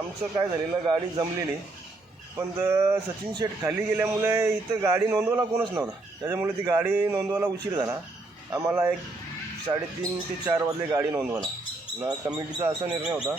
आमचं काय झालेलं गाडी जमलेली. पण तर सचिन शेठ खाली गेल्यामुळे इथं गाडी नोंदवायला कोणच नव्हता. त्याच्यामुळे ती गाडी नोंदवायला उशीर झाला. आम्हाला एक साडेतीन ते चार वाजले गाडी नोंदवायला. ना कमिटीचा असा निर्णय होता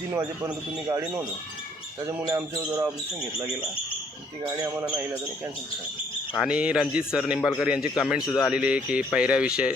तीन वाजेपर्यंत तुम्ही गाडी नोंदवा. त्याच्यामुळे आमच्यावर जरा ऑब्जेक्शन घेतला गेला. ती गाडी आम्हाला नाही इलाजाने कॅन्सल करायची आणि रणजित सर निंबाळकर यांची कमेंटसुद्धा आलेली आहे की पैऱ्याविषय.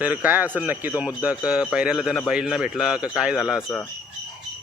तर काय असेल नक्की तो मुद्दा? क पैऱ्याला त्यांना बैल न भेटला का काय झाला असा?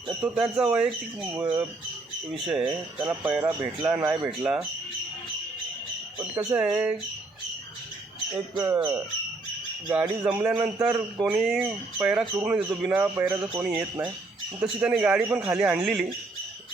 तो त्यांचा वैयक्तिक विषय आहे. त्यांना पैरा भेटला नाही भेटला. पण कसं आहे एक गाडी जमल्यानंतर कोणी पैरा करून देतो बिना पैराचं कोणी येत नाही. तशी त्यांनी गाडी पण खाली आणलेली.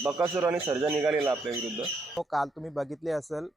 बकासूर आणि सर्जा निघालेला आपल्या विरुद्ध. हो काल तुम्ही बघितले असेल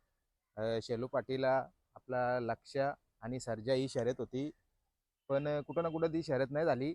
शेलू पाटीला आपला लक्ष आणि सर्जा ही शर्यत होती. पण कुठं ना कुठं ती शर्यत नाही झाली.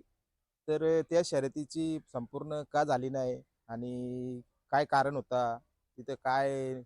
तर त्या शर्यतीची संपूर्ण का झाली नाही आणि काय कारण होता? तिथं काय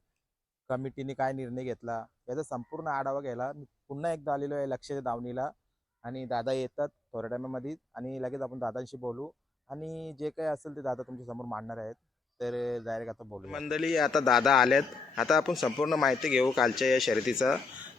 कमिटीने काय निर्णय घेतला? याचा संपूर्ण आढावा घ्यायला मी पुन्हा एकदा आलेलो आहे लक्ष दावणीला आणि दादा येतात थोड्या टायमामध्ये आणि लगेच आपण दादांशी बोलू आणि जे काही असेल ते दादा तुमच्यासमोर मांडणार आहेत तर डायरेक्ट आता बोलू मंडळी आता दादा आल्यात. आता आपण संपूर्ण माहिती घेऊ कालच्या या शर्यतीचा.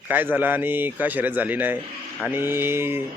काय झालं आणि का शर्यत झाली नाही? आणि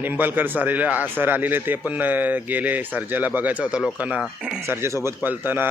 निंबाळकर सर सर आलेले ते पण गेले. सर्जाला बघायचा होता लोकांना. सर्जासोबत पलताना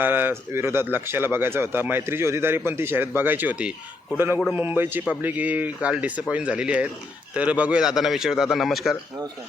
विरोधात लक्षाला बघायचा होता. मैत्रीची होती तरी पण ती शर्यत बघायची होती. कुठं ना कुठं मुंबईची पब्लिक ही काल डिसअपॉइंट झालेली आहेत. तर बघूया दादांना विचारू. दादा नमस्कार. नमस्कार.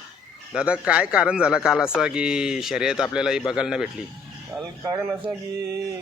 दादा काय कारण झालं काल असं की शर्यत आपल्याला ही बघायला नाही भेटली? काल कारण असं की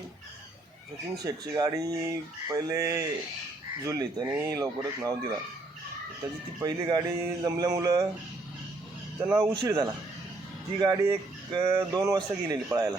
सचिन शेटची गाडी पहिले जुळली त्यांनी लवकरच नाव दिला. त्याची ती पहिली गाडी जमल्यामुळं त्यांना उशीर झाला. ती गाडी एक दोन वाजता गेलेली पळायला.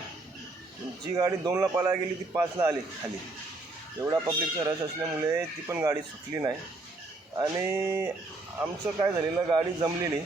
जी गाडी दोनला पळायला गेली ती पाचला आली खाली. एवढा पब्लिकचा रस असल्यामुळे ती पण गाडी सुटली नाही. आणि आमचं काय झालेलं गाडी जमलेली.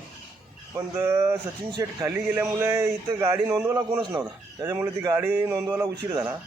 पण ज- सचिन शेठ खाली गेल्यामुळे इथं गाडी नोंदवायला कोणच नव्हता. त्याच्यामुळे ती गाडी नोंदवायला उशीर झाला.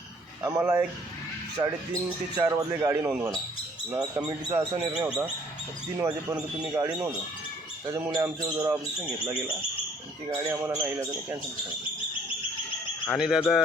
आम्हाला एक साडेतीन ते चार वाजले गाडी नोंदवायला. ना कमिटीचा असा निर्णय होता तीन वाजेपर्यंत तुम्ही गाडी नोंदवा. त्याच्यामुळे आमच्यावर जरा ऑब्जेक्शन घेतला गेला ती गाडी आम्हाला नाही इलाजाने कॅन्सल आणि दादा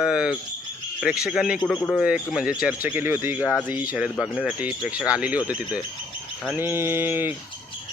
प्रेक्षकांनी कुठं कुठं एक म्हणजे चर्चा केली होती की आज ही शर्यत बघण्यासाठी प्रेक्षक आलेले होते तिथे. आणि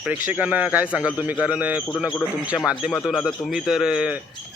प्रेक्षकांना काय सांगाल तुम्ही? कारण कुठं ना कुठं तुमच्या माध्यमातून आता तुम्ही तर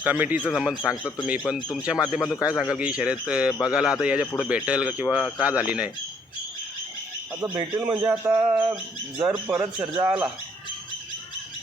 कमिटीचा संबंध सांगतात तुम्ही पण तुमच्या माध्यमातून काय सांगाल की ही शर्यत बघायला आता याच्यापुढे भेटेल का किंवा का झाली नाही? आता भेटेल म्हणजे आता जर परत सर्जा आला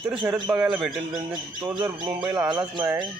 तर शर्यत बघायला भेटेल. म्हणजे तो जर मुंबईला आलाच नाही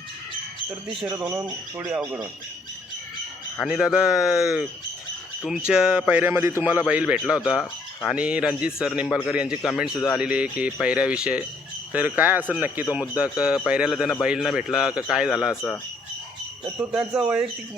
तर ती शर्यत होणं थोडी अवघड वाटते आणि दादा तुमच्या पैऱ्यामध्ये तुम्हाला बैल भेटला होता आणि रणजित सर निंबाळकर यांची कमेंटसुद्धा आलेली आहे की पैऱ्याविषय तर काय असेल नक्की तो मुद्दा? क पैऱ्याला त्यांना बैल न भेटला का काय झाला असा? तर तो त्यांचा वैयक्तिक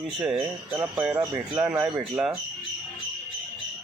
विषय आहे. त्यांना पैरा भेटला नाही भेटला.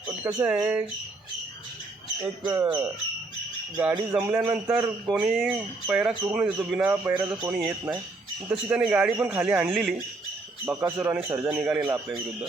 पण कसं आहे एक गाडी जमल्यानंतर कोणी पैरा करून देतो बिना पैराचं कोणी येत नाही. तशी त्यांनी गाडी पण खाली आणलेली. बकासूर आणि सर्जा निघालेला आपल्या विरुद्ध.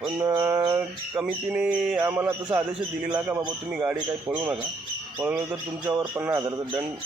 पण कमितीने कमिटीने आम्हाला तसा आदेश दिलेला का बाबा तुम्ही गाडी काही पळवू नका. पळवलं तर तुमच्यावर पन्नास हजाराचा दंड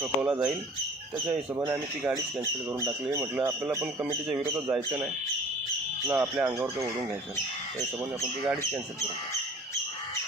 ठोकवला जाईल. त्याच्या हिशोबाने आम्ही ती गाडीच कॅन्सल करून टाकली म्हटलं आपल्याला पण कमिटीच्या विरोधात जायचं नाही. ना आपल्या अंगावर काही ओढून घ्यायचं नाही. त्या हिशोबाने आपण ती गाडीच कॅन्सल करून टाकली.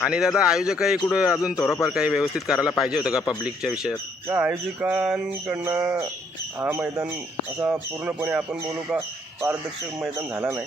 आणि दादा आयोजकही कुठं अजून थोडंफार काही व्यवस्थित करायला पाहिजे होतं का पब्लिकच्या विषयात? का आयोजकांकडनं हा मैदान असा पूर्णपणे आपण बोलू का पारदर्शक मैदान झाला नाही.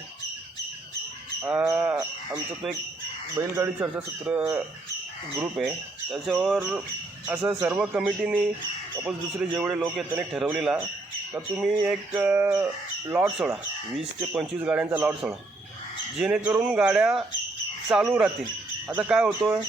हा आमचा तो एक बैलगाडी चर्चासत्र ग्रुप आहे. त्याच्यावर असं सर्व कमिटीनी आपण दुसरे जेवढे लोक आहेत त्यांनी ठरवलेला का तुम्ही एक लॉट सोडा. वीस ते पंचवीस गाड्यांचा लॉट सोडा. जेणेकरून गाड्या चालू राहतील. आता काय होतं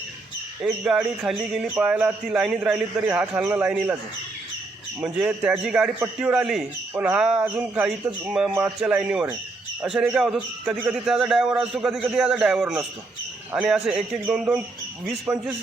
एक गाडी खाली गेली पळायला ती लाईनीत राहिली तरी हा खालनं लाईनीलाच आहे म्हणजे त्याची गाडी पट्टीवर आली पण हा अजून काही इथंच म मागच्या लाईनीवर आहे. अशाने काय होतं कधी कधी त्याचा ड्रायव्हर असतो कधी कधी याचा ड्रायव्हर नसतो. आणि असे एक एक दोन दोन वीस पंचवीस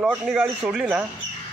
लॉटनी गाडी सोडली ना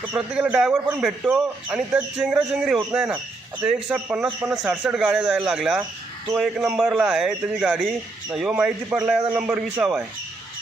तर प्रत्येकाला ड्रायव्हर पण भेटतो आणि त्यात चेंगराचेंगरी होत नाही ना. आता एक साठ पन्नास पन्नास साठ साठ गाड्या जायला लागल्या. तो एक नंबरला आहे त्याची गाडी. ह्यो माहिती पडला याचा नंबर विसावा आहे.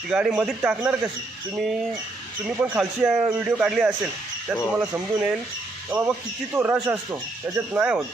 ती गाडी मध्येच टाकणार कशी? तुम्ही तुम्ही पण खालची व्हिडिओ काढली असेल त्यात तुम्हाला समजून येईल. का बाबा किती तो रश असतो. त्याच्यात नाही होत.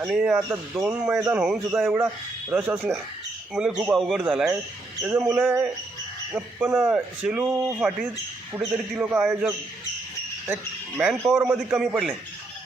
आणि आता दोन मैदान होऊन सुद्धा एवढा रश असल्यामुळे खूप अवघड झाला आहे त्याच्यामुळे पण शेलू फाटीत कुठेतरी ती लोक आयोजक एक मॅनपॉवरमध्ये कमी पडले.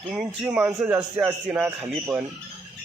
तुमची माणसं जास्ती असती ना खाली पण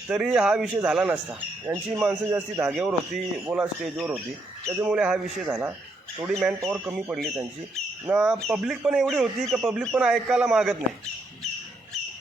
तरी हा विषय झाला नसता. यांची माणसं जास्ती धाग्यावर होती बोला स्टेजवर होती. त्याच्यामुळे हा विषय झाला. थोडी मॅन पॉवर कमी पडली त्यांची. ना पब्लिक पण एवढी होती का पब्लिक पण ऐकायला मागत नाही.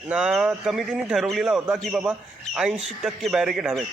ना कमिटीने ठरवलेला होता की बाबा ऐंशी टक्के बॅरिकेड हवेत.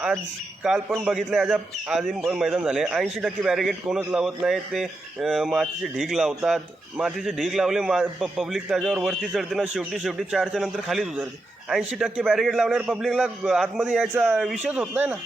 आज काल पण बघितलं याच्या आधी पण मैदान झाले ऐंशी टक्के बॅरिकेड कोणच लावत नाही. ते मातीचे ढीग लावतात. मातीचे ढीग लावले मा प पब्लिक त्याच्यावर वरती चढते ना शेवटी शेवटी चारच्या नंतर खालीच उतरते. ऐंशी टक्के बॅरिकेड लावल्यावर पब्लिकला आतमध्ये यायचा विषयच होत नाही ना.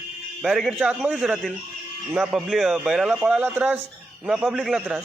बॅरिकेडच्या आतमध्येच राहतील. ना पब्लिक बैलाला पळायला त्रास ना पब्लिकला त्रास.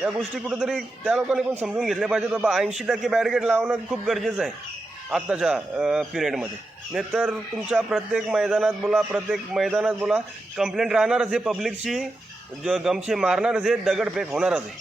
या गोष्टी कुठेतरी त्या लोकांनी पण समजून घेतल्या पाहिजेत. बाबा ऐंशी टक्के बॅरिकेड लावणं खूप गरजेचं आहे आत्ताच्या पिरियडमध्ये. नाहीतर तुमच्या प्रत्येक मैदानात बोला प्रत्येक मैदानात बोला कंप्लेंट राहणारच आहे पब्लिकची ज गमछे मारणारच आहे दगडफेक होणारच आहे.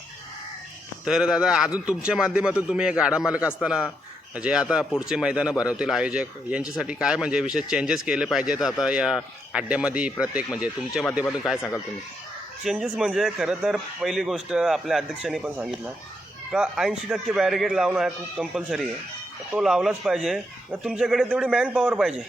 तर दादा अजून तुमच्या माध्यमातून तुम्ही एक गाडा मालक असताना जे आता पुढचे मैदानं भरवतील आयोजक यांच्यासाठी काय म्हणजे विशेष चेंजेस केले पाहिजेत आता या अड्ड्यामध्ये प्रत्येक म्हणजे? तुमच्या माध्यमातून काय सांगाल तुम्ही? चेंजेस म्हणजे खरं तर पहिली गोष्ट आपल्या अध्यक्षांनी पण सांगितलं का ऐंशी टक्के बॅरिकेड लावणं हा खूप कंपल्सरी आहे. तो लावलाच पाहिजे. तर तुमच्याकडे तेवढी मॅन पॉवर पाहिजे.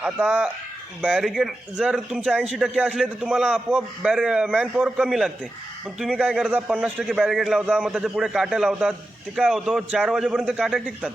आता बॅरिकेड जर तुमचे ऐंशी टक्के असले तर तुम्हाला आपोआप बॅर मॅन पॉवर कमी लागते. पण तुम्ही काय करता पन्नास टक्के बॅरिकेड लावता मग त्याच्या पुढे काटे लावतात ते काय होतं चार वाजेपर्यंत काटे टिकतात.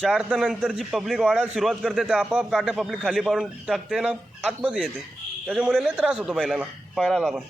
चार तर नंतर जी पब्लिक वाढायला सुरुवात करते ते आपोआप काटे पब्लिक खाली पाडून टाकते ना आतमध्ये येते. त्याच्यामुळे लय त्रास होतो बैलांना पायलाला पण.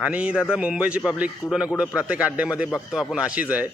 आणि दादा मुंबईची पब्लिक कुठं ना कुठं प्रत्येक अड्ड्यामध्ये बघतो आपण अशीच आहे.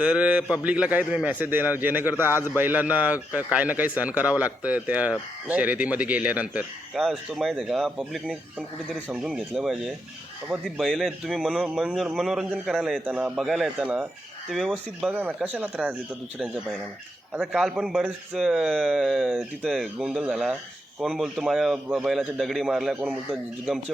तर पब्लिकला काय तुम्ही मेसेज देणार? जेणेकरता आज बैलांना क- काही ना काही सहन करावं लागतं त्या शर्यतीमध्ये गेल्यानंतर. काय असतो माहिती आहे का? पब्लिकने पण कुठेतरी समजून घेतलं पाहिजे. बाबा ती बैल आहेत तुम्ही मनो मनोर मनोरंजन करायला येताना बघायला येताना ते व्यवस्थित बघा ना कशाला त्रास देतात दुसऱ्यांच्या बैलांना? आता काल पण बरेच अं, तिथं गोंधळ झाला. कोण बोलतो माझ्या ब- बैलाच्या दगडी मारल्या कोण बोलतो ज- गमचे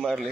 मारले.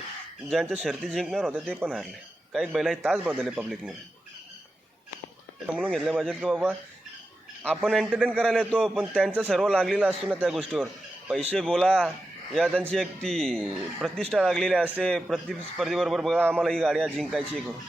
ज्यांच्या शर्ती जिंकणार होते ते पण हारले. काही बैलाही तास बदलले पब्लिकने समजून घेतलं पाहिजे की बाबा आपण एंटरटेन करायला येतो पण त्यांचं सर्व लागलेलं असतो ना त्या गोष्टीवर. पैसे बोला या त्यांची एक ती प्रतिष्ठा लागलेली असते प्रतिस्पर्धेबरोबर बघा आम्हाला ही गाड्या जिंकायची आहे करून.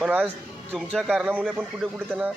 पण आज तुमच्या कारणामुळे पण कुठे कुठे त्यांना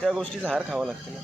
त्या गोष्टीचा हार खावा लागते ना.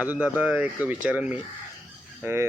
अजून दादा एक विचारन मी.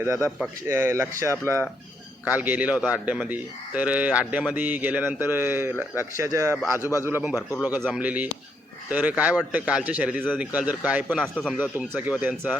दादा पक्ष लक्ष आपला काल गेलेला होता अड्ड्यामध्ये तर अड्ड्यामध्ये गेल्यानंतर ल- लक्षाच्या आजूबाजूला पण भरपूर लोकं जमलेली. तर काय वाटतं कालच्या शर्यतीचा निकाल जर काय पण असतं समजा तुमचा किंवा त्यांचा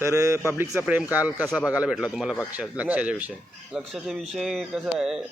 तर पब्लिकचा प्रेम काल कसा बघायला भेटला तुम्हाला पक्षा लक्षाच्या विषय? लक्षाचा विषय कसा आहे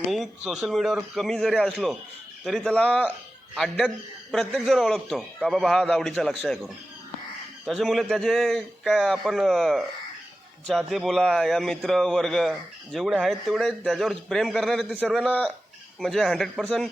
मी सोशल मीडियावर कमी जरी असलो तरी त्याला अड्ड्यात प्रत्येकजण ओळखतो का बाबा हा दावडीचा लक्ष आहे करून. त्याच्यामुळे त्याचे काय आपण चाहते बोला या मित्र वर्ग जेवढे आहेत तेवढे त्याच्यावर प्रेम करणारे ते सर्वांना म्हणजे हंड्रेड पर्सेंट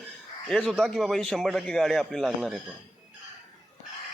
हेच होता की बाबा ही शंभर टक्के गाडी आपली लागणार आहे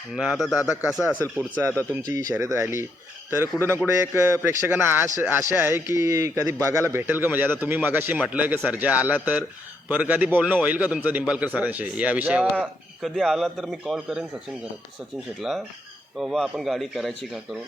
ना आता दादा कसा असेल पुढचा? आता तुमची ही शर्यत राहिली. तर कुठं ना कुठे एक प्रेक्षकांना आश आशा आहे की कधी बघायला भेटेल का? म्हणजे आता तुम्ही मगाशी म्हटलं की सरजा आला तर पर कधी बोलणं होईल का तुमचं निंबाळकर सरांशी या विषयावर? कधी आला तर मी कॉल करेन सचिन करत सचिन शेटला. तर बाबा आपण गाडी करायची का करून?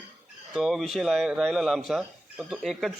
तो विषय लाय राहिला लांबचा. पण तो एकच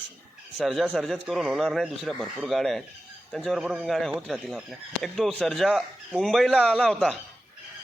सर्जा सर्जाच करून होणार नाही दुसऱ्या भरपूर गाड्या आहेत. त्यांच्याबरोबर पण गाड्या होत राहतील आपल्या. एक तो सर्जा मुंबईला आला होता.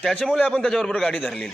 त्याच्यामुळे आपण त्याच्याबरोबर गाडी धरलेली.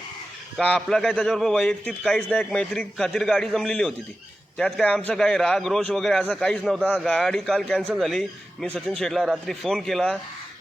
का आपला काय त्याच्याबरोबर वैयक्तिक काहीच नाही एक मैत्री खातीर गाडी जमलेली होती ती. त्यात काय आमचं काय राग रोष वगैरे असं काहीच नव्हता. गाडी काल कॅन्सल झाली. मी सचिन शेटला रात्री फोन केला.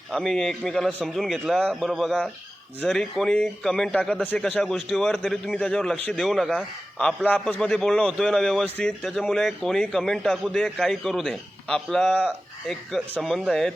आम्ही एकमेकाला समजून घेतला. बरोबर बघा. जरी कोणी कमेंट टाकत असे कशा गोष्टीवर तरी तुम्ही त्याच्यावर लक्ष देऊ नका. आपला आपसमध्ये बोलणं होतोय ना व्यवस्थित त्याच्यामुळे कोणी कमेंट टाकू दे काही करू दे. आपला एक संबंध आहेत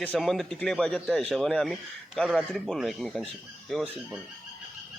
ते संबंध टिकले पाहिजेत त्या हिशोबाने आम्ही काल रात्री बोललो एकमेकांशी. व्यवस्थित बोललो.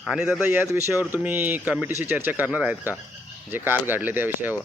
आणि दादा याच विषयावर तुम्ही कमिटीशी चर्चा करणार आहेत का? जे काल घडले त्या विषयावर.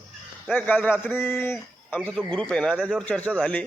नाही काल रात्री आमचा तो ग्रुप आहे ना त्याच्यावर चर्चा झाली.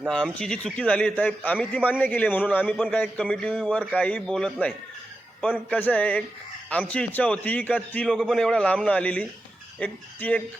ना आमची जी चुकी झाली त्या आम्ही ती मान्य केली म्हणून आम्ही पण काय कमिटीवर काही बोलत नाही. पण कसं आहे एक आमची इच्छा होती का ती लोकं पण एवढ्या लांब ना आलेली. एक ती एक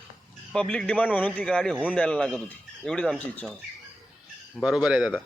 पब्लिक डिमांड म्हणून ती गाडी होऊन द्यायला लागत होती. एवढीच आमची इच्छा होती. बरोबर आहे दादा.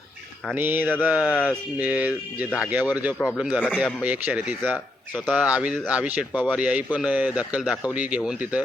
आणि दादा मे- जे धाग्यावर जो प्रॉब्लेम झाला त्या एक शर्यतीचा स्वतः आवी आवी शेठ पवार याही पण दखल दाखवली घेऊन तिथं.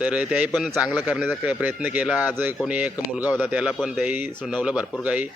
तर त्याही पण चांगलं करण्याचा क- प्रयत्न केला. आज कोणी एक मुलगा होता त्याला पण त्याही सुनावलं भरपूर काही.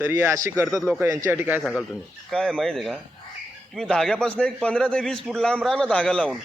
तरी अशी करतात लोक. यांच्यासाठी काय सांगाल तुम्ही? काय माहिती आहे का? तुम्ही धाग्यापासून एक पंधरा ते वीस फूट लांब राहा ना धागा लावून.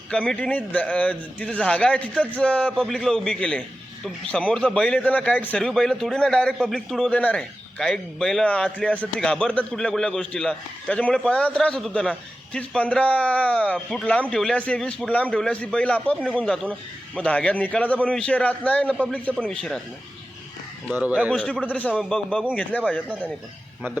कमिटीने द- जागा आहे तिथंच पब्लिकला उभी केले तो समोरचा बैल येतं ना काही सर्व बैल थोडी ना डायरेक्ट पब्लिक तुडवू देणार आहे. काही बैल आतली असतात ती घाबरतात कुठल्या कुठल्या गोष्टीला. त्याच्यामुळे पळायला त्रास होतो त्यांना. तीच पंधरा फूट लांब ठेवली असते वीस फूट लांब ठेवली असती बैल आपोआप निघून जातो ना. मग धाग्यात निकालाचा पण विषय राहत नाही ना पब्लिकचा पण विषय राहत नाही. बरोबर या आहे. गोष्टी कुठेतरी सम- बघ- बघून घेतल्या पाहिजेत ना त्याने पण. मत-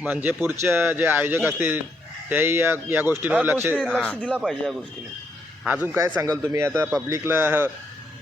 म्हणजे पुढच्या जे आयोजक असतील त्याही या या गोष्टींवर या लक्ष गोष्टी हां. लक्ष दिला पाहिजे या गोष्टीला अजून काय सांगाल तुम्ही? आता पब्लिकला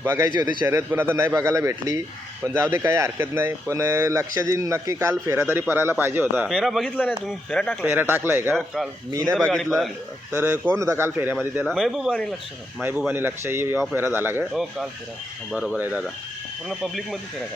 बघायची होती शर्यत पण आता नाही बघायला भेटली. पण जाऊ दे काही हरकत नाही. पण लक्षाची नक्की काल फेरा तरी परायला पाहिजे होता. फेरा बघितला नाही तुम्ही? फेरा टाकला? फेरा टाकलाय का? हो, काल. मी नाही बघितलं. तर कोण होता काल फेऱ्यामध्ये त्याला? महबूब आणि लक्ष. महबूब आणि लक्ष यावा फेरा झाला का? हो काल फेरा. बरोबर आहे दादा. पूर्ण पब्लिकमध्ये फेरा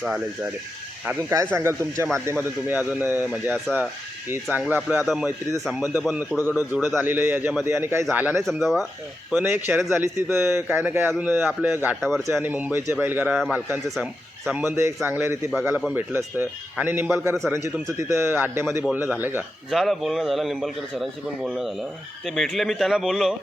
चालेल चालेल. अजून काय सांगाल तुमच्या माध्यमातून? तुम्ही अजून म्हणजे असं की चांगलं आपलं आता मैत्रीचे संबंध पण कुठं कुठं जुळत आलेले आहे याच्यामध्ये आणि काही झाला नाही समजावा. पण एक शर्यत झालीच तिथं काय ना काय अजून आपल्या घाटावरच्या आणि मुंबईच्या बैलगाडा मालकांचे सं संबंध एक चांगल्या रीती बघायला पण भेटलं असतं. आणि निंबाळकर सरांची तुमचं तिथं अड्ड्यामध्ये बोलणं झालं का? झालं बोलणं झालं. निंबाळकर सरांशी पण बोलणं झालं. ते भेटले मी त्यांना बोललो.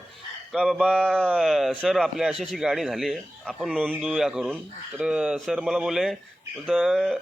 का बाबा सर आपल्या अशी अशी गाडी झाली आहे. आपण नोंदूया करून. तर सर मला बोलले बोलतं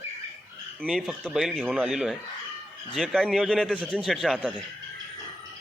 मी फक्त बैल घेऊन आलेलो आहे. जे काय नियोजन आहे ते सचिन शेटच्या हातात आहे.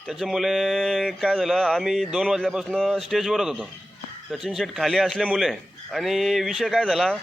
त्याच्यामुळे काय झालं आम्ही दोन वाजल्यापासून स्टेजवरच होतो. सचिन शेट खाली असल्यामुळे आणि विषय काय झाला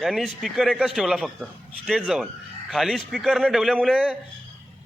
यांनी स्पीकर एकच ठेवला फक्त स्टेजजवळ खाली स्पीकर न ठेवल्यामुळे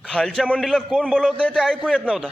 खालच्या मंडीला कोण बोलवतंय ते ऐकू येत नव्हतं.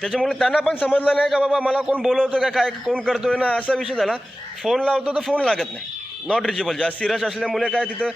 त्याच्यामुळे त्यांना पण समजलं नाही का बाबा मला कोण बोलवतं का काय कोण करतोय ना असा विषय झाला. फोन लावतो तर फोन लागत नाही. नॉट रिचेबल जास्त सिरस असल्यामुळे काय तिथं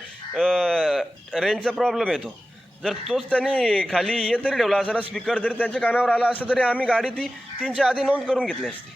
रेंजचा प्रॉब्लेम येतो. जर तोच त्यांनी खाली ये तरी ठेवला असला स्पीकर जरी त्यांच्या कानावर आला असता तरी आम्ही गाडी ती तीनच्या आधी नोंद करून घेतली असती.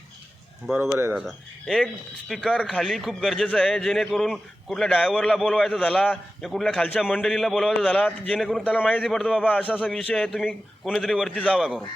बरोबर आहे दादा. एक स्पीकर खाली खूप गरजेचं आहे जेणेकरून कुठल्या ड्रायव्हरला बोलवायचं झाला या कुठल्या खालच्या मंडळीला बोलवायचं झाला जेणेकरून त्यांना माहिती पडतं बाबा असा असा विषय आहे तुम्ही कोणीतरी वरती जावा करून.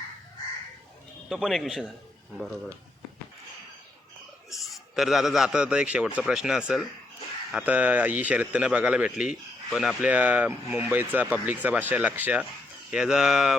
तो पण एक विषय झाला. बरोबर आहे. तर दादा जाता जाता एक शेवटचा प्रश्न असेल. आता ही शर्यत तर नाही बघायला भेटली पण आपल्या मुंबईचा पब्लिकचा भाषा लक्ष याचा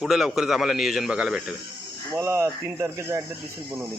कुठं लवकरच आम्हाला नियोजन बघायला भेटेल? तुम्हाला तीन तारखेच्या अड्ड्यात दिसेल बनवून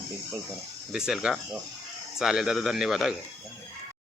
दिसेल का? चालेल दादा धन्यवाद हा.